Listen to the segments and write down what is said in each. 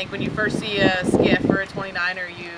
think when you first see a skiff or a 29er, you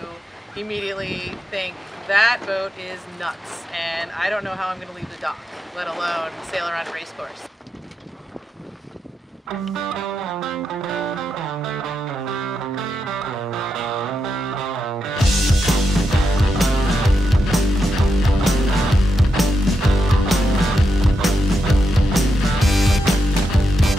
immediately think that boat is nuts and I don't know how I'm going to leave the dock, let alone sail around a race course.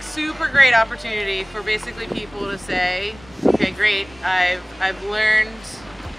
Super great opportunity for basically people to say, okay, great, I've, I've learned,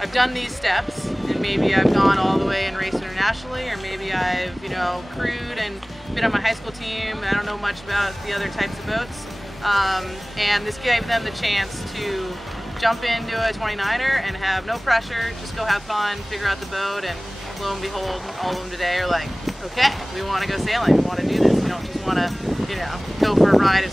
I've done these steps, and maybe I've gone all the way and raced internationally, or maybe I've, you know, crewed and been on my high school team, I don't know much about the other types of boats. Um, and this gave them the chance to jump into a 29er and have no pressure, just go have fun, figure out the boat, and lo and behold, all of them today are like, okay, we want to go sailing, we want to do this. We don't just want to, you know, go for a ride if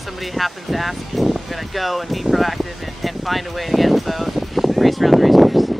somebody happens to ask you. We're going to go and be proactive and, and find a way to get in the boat, race around the race.